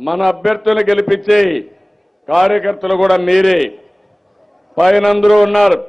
మన అభ్యర్థులు గెలిపించే కార్యకర్తలు కూడా మీరే. పైన అందరూ ఉన్నారు.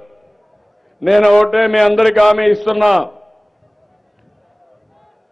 నేను ఒకటే మీ అందరికీ హామీ ఇస్తున్నా.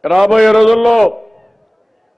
రాబోయే రోజుల్లో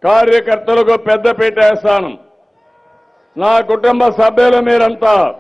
కార్యకర్తలకు పెద్దపీట వేస్తాను. నా కుటుంబ సభ్యులు మీరంతా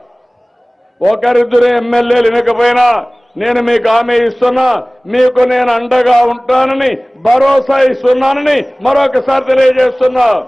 ఒకరిద్దరు ఎమ్మెల్యేలు వినకపోయినా నేను మీకు హామీ ఇస్తున్నా. మీకు నేను అండగా ఉంటానని భరోసా ఇస్తున్నానని మరొకసారి తెలియజేస్తున్నా.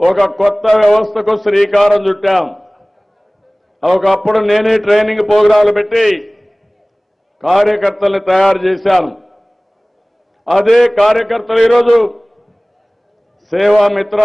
ఒక కొత్త వ్యవస్థకు శ్రీకారం చుట్టాం. ఒకప్పుడు నేనే ట్రైనింగ్ ప్రోగ్రాంలు పెట్టి కార్యకర్తల్ని తయారు చేశాను. అదే కార్యకర్తలు ఈరోజు Sevamitra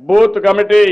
booth committee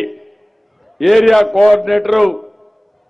area coordinator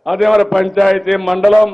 అదే మరి పంచాయతీ మండలం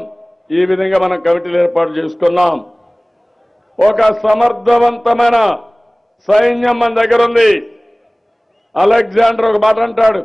ఈ విధంగా మనం కమిటీలు ఏర్పాటు చేసుకున్నాం. ఒక సమర్థవంతమైన సైన్యం మన దగ్గర ఉంది అలెగ్జాండర్ ఒక మాట అంటాడు.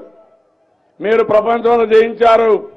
మీరు ప్రపంచంలో జయించారు.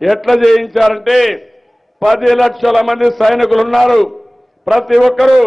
ఎట్లా జయించారంటే పది లక్షల మంది సైనికులు ఉన్నారు ప్రతి ఒక్కరూ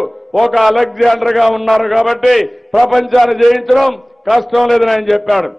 ఒక అలెగ్జాండర్గా ఉన్నారు కాబట్టి ప్రపంచాన్ని జయించడం కష్టం లేదని ఆయన చెప్పాడు.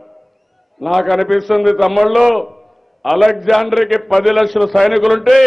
నాకు అనిపిస్తుంది తమ్ముళ్ళు అలెగ్జాండర్కి పది లక్షల సైనికులుంటే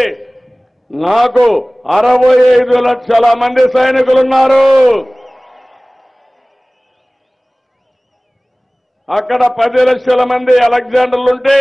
నాకు అరవై ఐదు లక్షల మంది సైనికులున్నారు. అక్కడ పది లక్షల మంది అలెగ్జాండర్లుంటే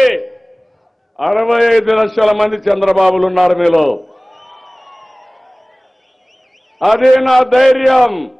అరవై ఐదు లక్షల మంది చంద్రబాబులు ఉన్నారు మీలో. అదే నా ధైర్యం.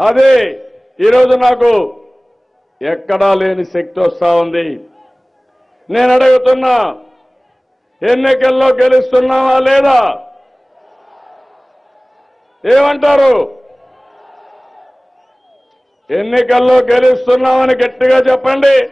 అదే ఈరోజు నాకు ఎక్కడా లేని శక్తి వస్తా ఉంది. నేను అడుగుతున్నా ఎన్నికల్లో గెలుస్తున్నావా లేదా? ఏమంటారు? ఎన్నికల్లో గెలుస్తున్నామని గట్టిగా చెప్పండి.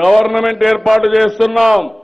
గవర్నమెంట్ ఏర్పాటు చేస్తున్నాం.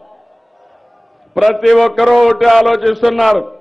ప్రతి ఒక్కరూ ఒకటి ఆలోచిస్తున్నారు.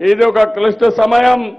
ఇది ఒక క్లిష్ట సమయం.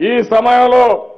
ఈ సమయంలో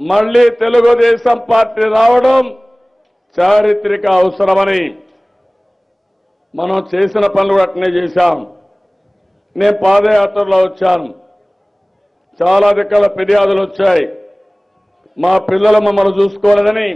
మళ్ళీ తెలుగుదేశం పార్టీ రావడం చారిత్రక అవసరమని మనం చేసిన పనులు అట్నే చేశాం. నేను పాదయాత్రలో వచ్చాను. చాలా రకాల ఫిర్యాదులు వచ్చాయి. మా పిల్లలు మమ్మల్ని చూసుకోలేదని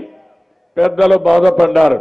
పెద్దలు బాధపడ్డారు.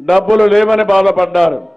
డబ్బులు లేవని బాధపడ్డారు.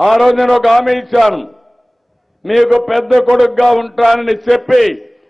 ఆ రోజు నేను ఒక హామీ ఇచ్చాను. మీకు పెద్ద కొడుకుగా ఉంటానని చెప్పి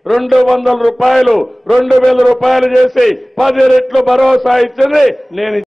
రెండు వందల రూపాయలు రెండు వేల రూపాయలు చేసి పది రెట్లు భరోసా ఇచ్చింది నేను